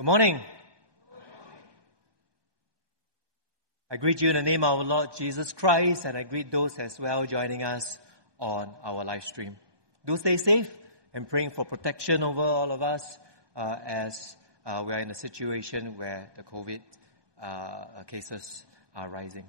Good morning. I greet you in the name of our Lord Jesus Christ, and I greet those as well joining us on our live stream. Do stay safe and praying for protection over all of us uh, as uh, we are in a situation where the COVID uh, cases are rising.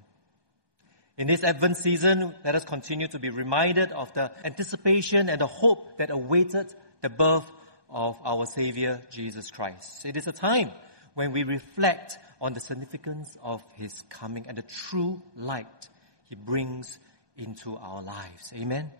In this Advent season, let us continue to be reminded of the anticipation and the hope that awaited the birth of our Savior Jesus Christ. It is a time when we reflect on the significance of His coming and the true light He brings into our lives. Amen?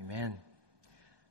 Amen.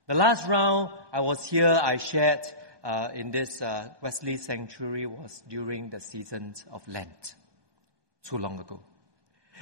The last round I was here, I shared uh, in this uh, Wesley Sanctuary was during the season of Lent, too long ago.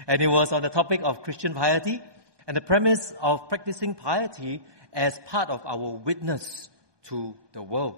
And it was on the topic of Christian piety and the premise of practicing piety as part of our witness to the world.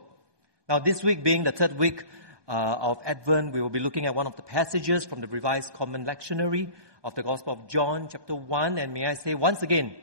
Now, this week being the third week uh, of Advent, we will be looking at one of the passages from the Revised Common Lectionary of the Gospel of John, chapter 1. And may I say once again,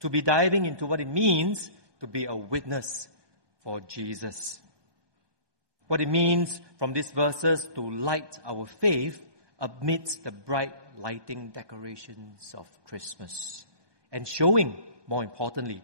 to be diving into what it means to be a witness for Jesus. What it means from these verses to light our faith amidst the bright lighting decorations of Christmas and showing, more importantly,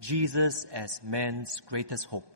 Jesus as man's greatest hope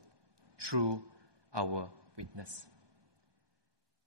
through our witness.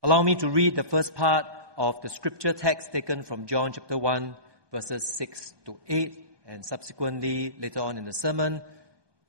Allow me to read the first part of the scripture text taken from John chapter 1 verses 6 to 8 and subsequently later on in the sermon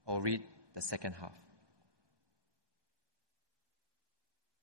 I'll read the second half.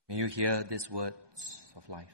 May you hear these words of life.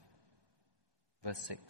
Verse 6.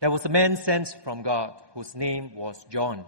There was a man sent from God whose name was John.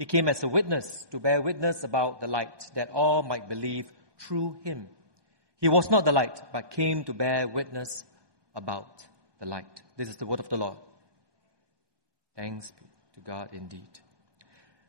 He came as a witness to bear witness about the light that all might believe through him. He was not the light, but came to bear witness about the light. This is the word of the Lord. Thanks be to God indeed.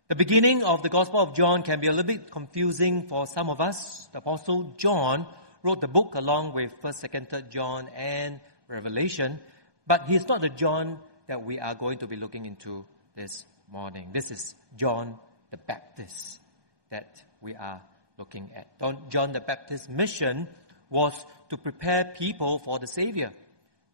The beginning of the Gospel of John can be a little bit confusing for some of us. The Apostle John wrote the book along with 1st, 2nd, 3rd John and Revelation, but he's not the John that we are going to be looking into this morning. This is John the Baptist that we are looking at. John the Baptist's mission was to prepare people for the Savior,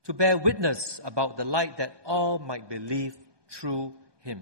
to bear witness about the light that all might believe through him.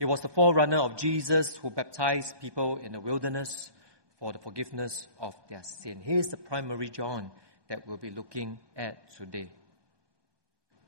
He was the forerunner of Jesus who baptized people in the wilderness for the forgiveness of their sin. Here's the primary John that we'll be looking at today.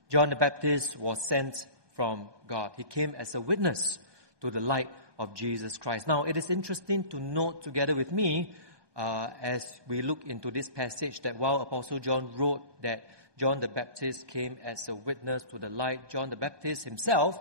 John the Baptist was sent from God. He came as a witness to the light of Jesus Christ. Now, it is interesting to note together with me uh, as we look into this passage that while Apostle John wrote that John the Baptist came as a witness to the light, John the Baptist himself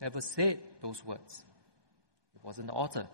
never said those words. He wasn't the author.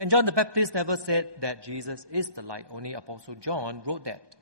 And John the Baptist never said that Jesus is the light. Only Apostle John wrote that.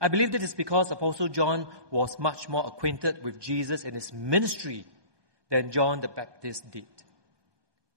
I believe that is because Apostle John was much more acquainted with Jesus and his ministry than John the Baptist did.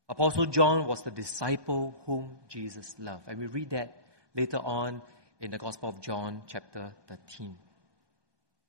Apostle John was the disciple whom Jesus loved. And we read that later on in the Gospel of John, chapter 13.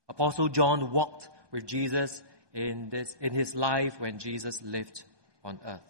Apostle John walked with Jesus in, this, in his life when Jesus lived on earth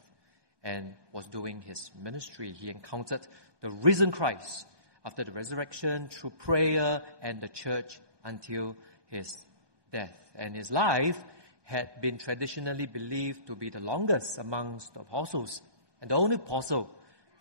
and was doing his ministry. He encountered the risen Christ after the resurrection through prayer and the church until his death. And his life had been traditionally believed to be the longest amongst the apostles and the only apostle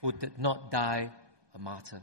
who did not die a martyr.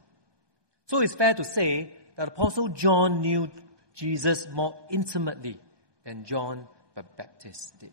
So it's fair to say that Apostle John knew Jesus more intimately than John the Baptist did.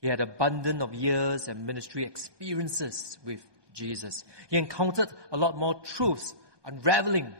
He had abundant of years and ministry experiences with Jesus. He encountered a lot more truths unraveling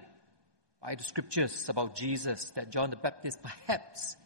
by the scriptures about Jesus that John the Baptist perhaps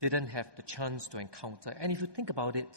didn't have the chance to encounter. And if you think about it,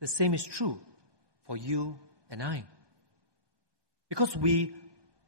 the same is true for you and I. Because we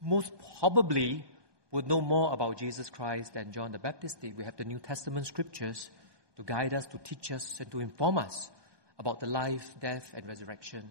most probably would know more about Jesus Christ than John the Baptist did. We have the New Testament scriptures to guide us, to teach us, and to inform us about the life, death, and resurrection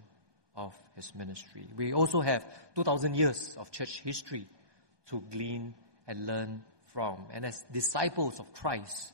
of his ministry. We also have 2,000 years of church history to glean and learn from. And as disciples of Christ,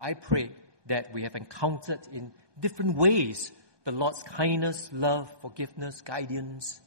I pray that we have encountered in different ways the Lord's kindness, love, forgiveness, guidance,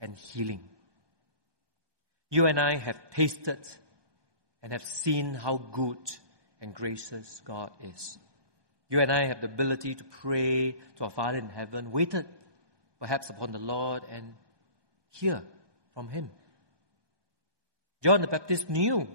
and healing. You and I have tasted and have seen how good and gracious God is. You and I have the ability to pray to our Father in heaven, waited perhaps upon the Lord and hear from Him. John the Baptist knew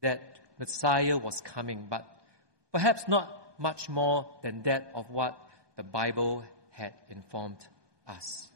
that Messiah was coming, but perhaps not much more than that of what the Bible had informed us.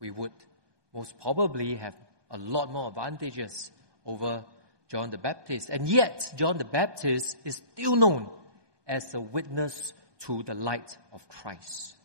We would most probably have a lot more advantages over John the Baptist. And yet, John the Baptist is still known as a witness to the light of Christ.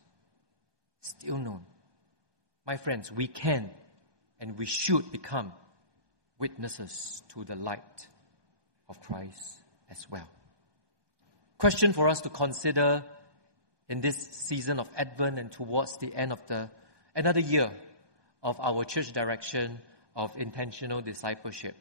Still known. My friends, we can and we should become witnesses to the light of Christ as well. Question for us to consider in this season of Advent and towards the end of the another year of our church direction of intentional discipleship.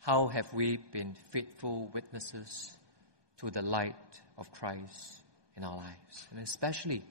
How have we been faithful witnesses to the light of Christ in our lives? And especially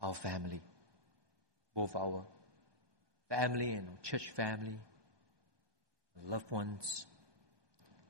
our family, both our family and our church family, loved ones.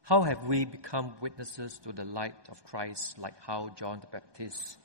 How have we become witnesses to the light of Christ like how John the Baptist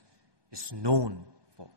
is known for?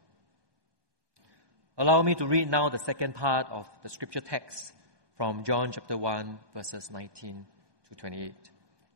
Allow me to read now the second part of the scripture text from John chapter 1, verses 19 to 28.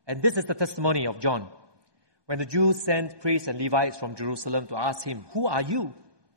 And this is the testimony of John. When the Jews sent priests and Levites from Jerusalem to ask him, Who are you?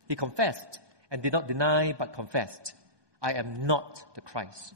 He confessed and did not deny, but confessed, I am not the Christ.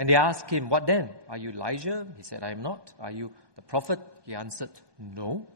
And they asked him, What then? Are you Elijah? He said, I am not. Are you the prophet? He answered, No.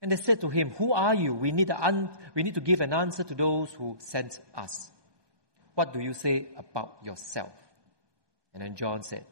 And they said to him, Who are you? We need, un- we need to give an answer to those who sent us. What do you say about yourself? And then John said,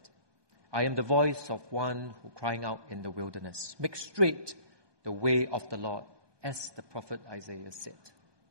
I am the voice of one who crying out in the wilderness, make straight the way of the Lord, as the prophet Isaiah said.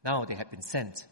Now they had been sent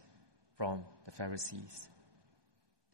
from the Pharisees.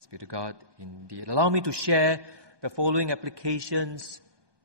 Speak to God indeed. Allow me to share the following applications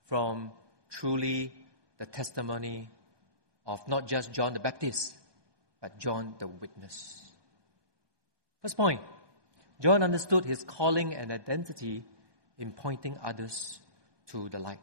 from truly the testimony of not just John the Baptist, but John the witness. First point John understood his calling and identity in pointing others to the light.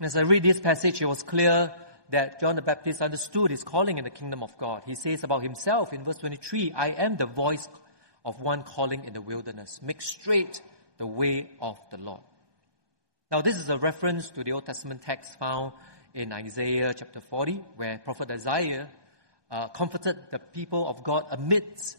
As I read this passage, it was clear that John the Baptist understood his calling in the kingdom of God. He says about himself in verse 23, I am the voice of one calling in the wilderness. Make straight the way of the Lord. Now, this is a reference to the Old Testament text found in Isaiah chapter 40, where Prophet Isaiah uh, comforted the people of God amidst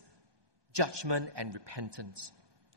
judgment and repentance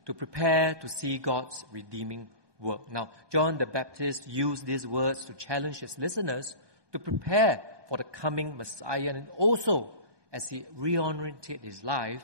to prepare to see God's redeeming work. Now, John the Baptist used these words to challenge his listeners to prepare for the coming Messiah and also as he reoriented his life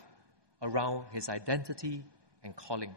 around his identity and calling.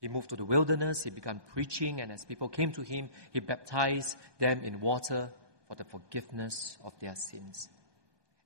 He moved to the wilderness, he began preaching, and as people came to him, he baptized them in water for the forgiveness of their sins.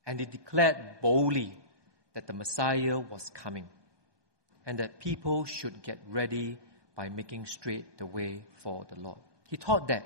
And he declared boldly that the Messiah was coming and that people should get ready by making straight the way for the Lord. He taught that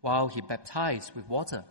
while he baptized with water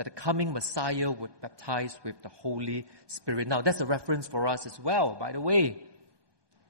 that the coming Messiah would baptize with the Holy Spirit. Now, that's a reference for us as well, by the way.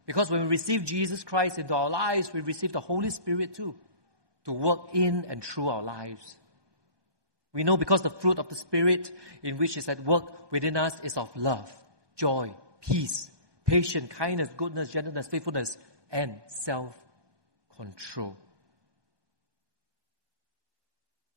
Because when we receive Jesus Christ into our lives, we receive the Holy Spirit too, to work in and through our lives. We know because the fruit of the Spirit in which is at work within us is of love, joy, peace, patience, kindness, goodness, gentleness, faithfulness, and self control.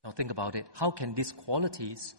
Now think about it. How can these qualities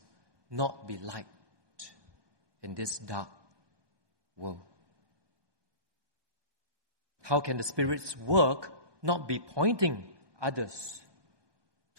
not be light in this dark world? How can the Spirit's work not be pointing others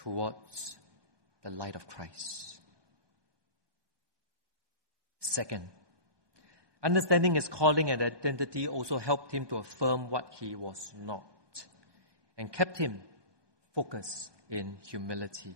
towards the light of Christ? Second, Understanding his calling and identity also helped him to affirm what he was not and kept him focused in humility.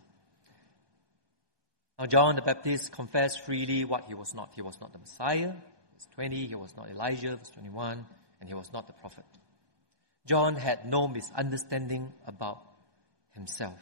Now, John the Baptist confessed freely what he was not. He was not the Messiah, verse 20, he was not Elijah, verse 21, and he was not the prophet. John had no misunderstanding about himself.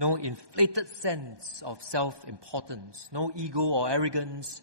No inflated sense of self importance, no ego or arrogance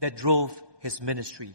that drove his ministry,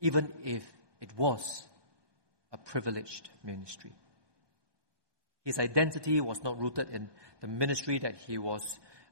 even if it was a privileged ministry. His identity was not rooted in the ministry that he was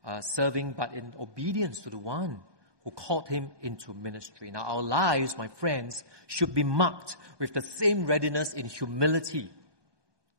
uh, serving, but in obedience to the one who called him into ministry. Now, our lives, my friends, should be marked with the same readiness in humility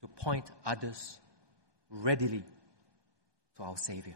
to point others readily to our Savior.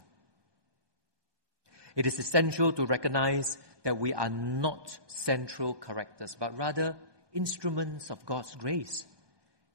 It is essential to recognize that we are not central characters, but rather instruments of God's grace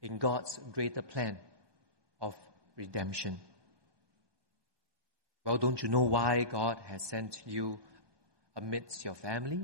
in God's greater plan of redemption. Well, don't you know why God has sent you amidst your family,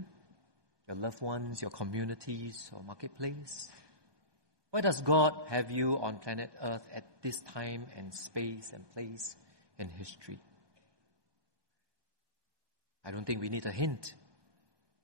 your loved ones, your communities, or marketplace? Why does God have you on planet Earth at this time and space and place in history? I don't think we need a hint.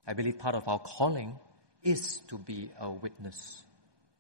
I believe part of our calling is to be a witness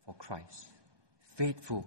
for Christ. Faithful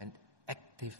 and active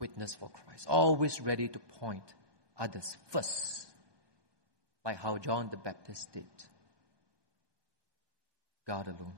witness for Christ. Always ready to point others first. Like how John the Baptist did. God alone.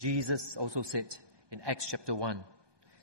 Jesus also said in Acts chapter 1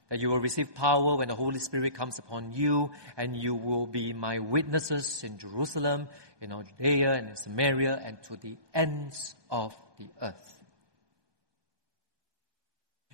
that you will receive power when the Holy Spirit comes upon you, and you will be my witnesses in Jerusalem, in Judea and in Samaria, and to the ends of the earth.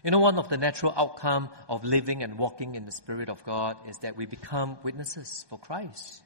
You know, one of the natural outcome of living and walking in the Spirit of God is that we become witnesses for Christ.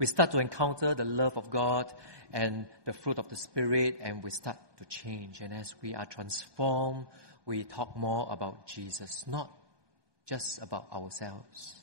We start to encounter the love of God and the fruit of the Spirit, and we start to change. And as we are transformed, we talk more about Jesus, not just about ourselves.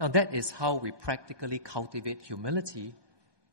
Now, that is how we practically cultivate humility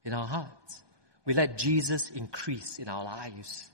in our hearts. We let Jesus increase in our lives,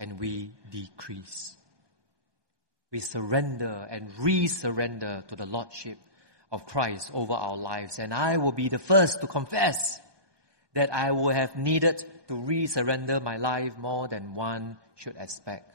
and we decrease. We surrender and re surrender to the Lordship of Christ over our lives. And I will be the first to confess that I will have needed to re surrender my life more than one should expect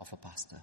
of a pastor.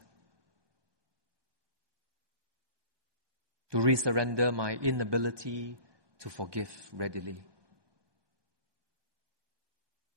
To resurrender my inability to forgive readily.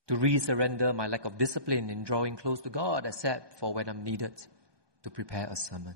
To resurrender my lack of discipline in drawing close to God, except for when I'm needed to prepare a sermon.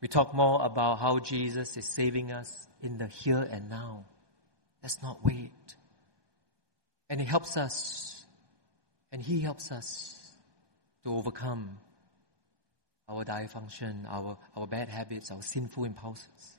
We talk more about how Jesus is saving us in the here and now. Let's not wait. And He helps us, and He helps us to overcome our dysfunction, our, our bad habits, our sinful impulses.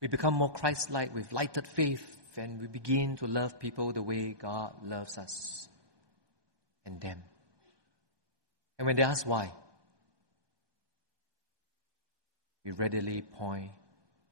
We become more Christ like with lighted faith, and we begin to love people the way God loves us and them. And when they ask why, we readily point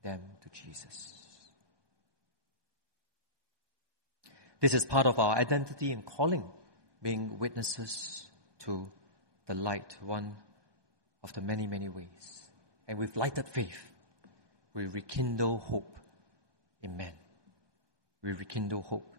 them to Jesus. This is part of our identity and calling, being witnesses to the light, one of the many, many ways. And with lighted faith, we rekindle hope in men. We rekindle hope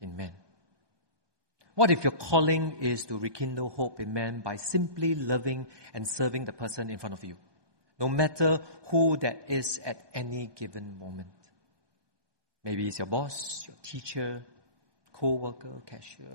in men. What if your calling is to rekindle hope in men by simply loving and serving the person in front of you, no matter who that is at any given moment? Maybe it's your boss, your teacher, co-worker, cashier,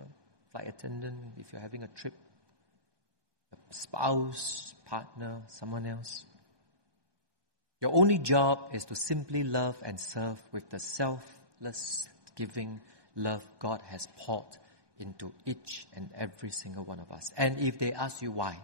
flight attendant, if you're having a trip, a spouse, partner, someone else. Your only job is to simply love and serve with the selfless giving love God has poured into each and every single one of us. And if they ask you why,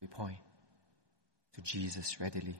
we point to Jesus readily.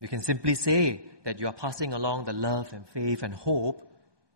You can simply say that you are passing along the love and faith and hope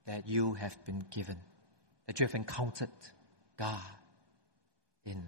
that you have been given, that you have encountered God in.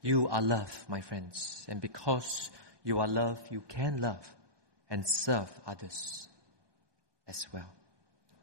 You are love, my friends. And because you are love, you can love and serve others as well.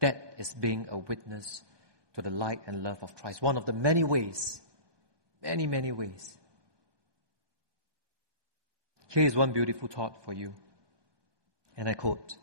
That is being a witness to the light and love of Christ. One of the many ways, many, many ways. Here is one beautiful thought for you. And I quote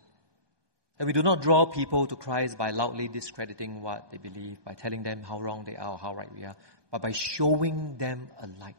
that we do not draw people to Christ by loudly discrediting what they believe, by telling them how wrong they are or how right we are, but by showing them a light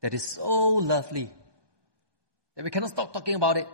that is so lovely that we cannot stop talking about it.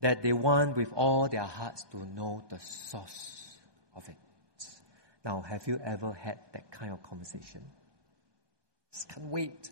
That they want with all their hearts to know the source of it. Now, have you ever had that kind of conversation? Just can't wait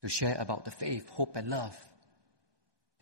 to share about the faith, hope, and love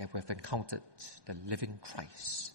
that we've encountered the living Christ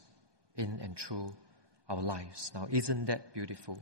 in and through our lives. Now, isn't that beautiful?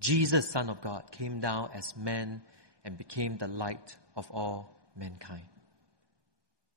Jesus, Son of God, came down as man and became the light of all mankind.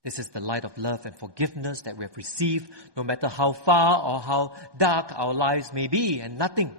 This is the light of love and forgiveness that we have received, no matter how far or how dark our lives may be, and nothing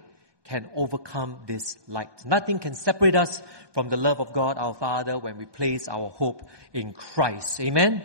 can overcome this light. Nothing can separate us from the love of God our Father when we place our hope in Christ. Amen?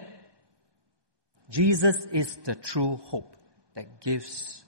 Jesus is the true hope that gives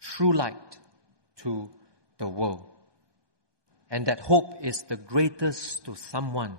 true light to the world. And that hope is the greatest to someone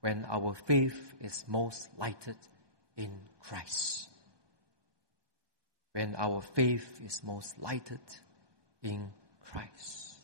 when our faith is most lighted in Christ. When our faith is most lighted in Christ.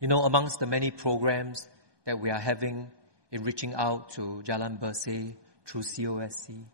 You know, amongst the many programs that we are having in reaching out to Jalan Berseh through COSC,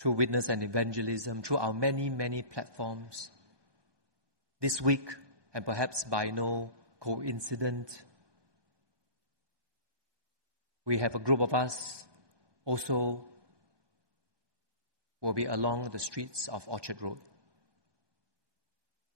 through witness and evangelism, through our many, many platforms, this week, and perhaps by no coincidence, we have a group of us also will be along the streets of Orchard Road,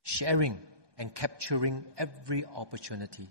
sharing and capturing every opportunity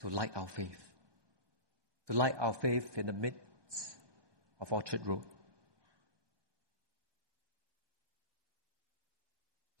to light our faith, to light our faith in the midst of Orchard Road.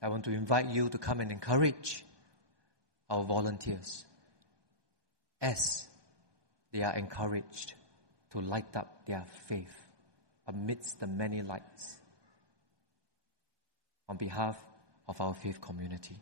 I want to invite you to come and encourage our volunteers as they are encouraged to light up their faith amidst the many lights on behalf of our faith community.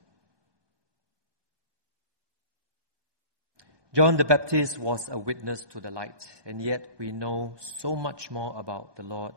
John the Baptist was a witness to the light, and yet we know so much more about the Lord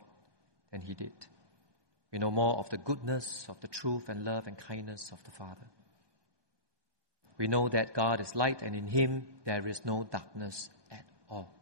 than he did. We know more of the goodness, of the truth and love and kindness of the Father. We know that God is light and in Him there is no darkness at all.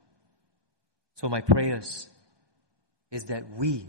So my prayers is that we,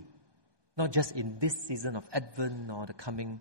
not just in this season of Advent or the coming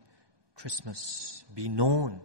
Christmas, be known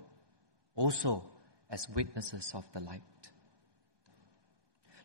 also as witnesses of the light.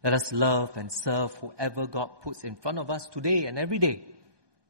Let us love and serve whoever God puts in front of us today and every day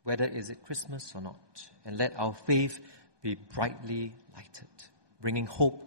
whether is it Christmas or not. And let our faith be brightly lighted, bringing hope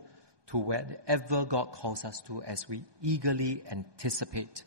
to wherever God calls us to as we eagerly anticipate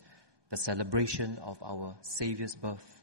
the celebration of our Savior's birth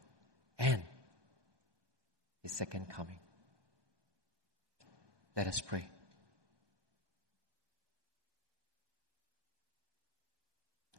and His second coming. Let us pray.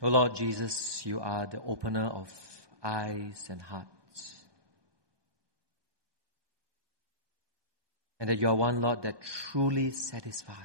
O Lord Jesus, you are the opener of eyes and hearts. And that you are one, Lord, that truly satisfies.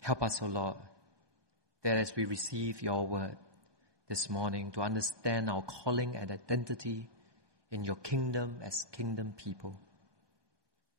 Help us, O oh Lord, that as we receive your word this morning to understand our calling and identity in your kingdom as kingdom people.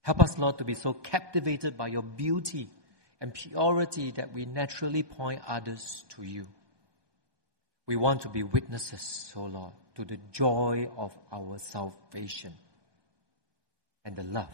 Help us, Lord, to be so captivated by your beauty and purity that we naturally point others to you. We want to be witnesses, O oh Lord, to the joy of our salvation and the love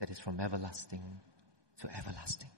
that is from everlasting to everlasting.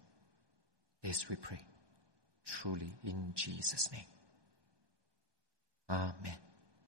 This we pray truly in Jesus' name. Amen.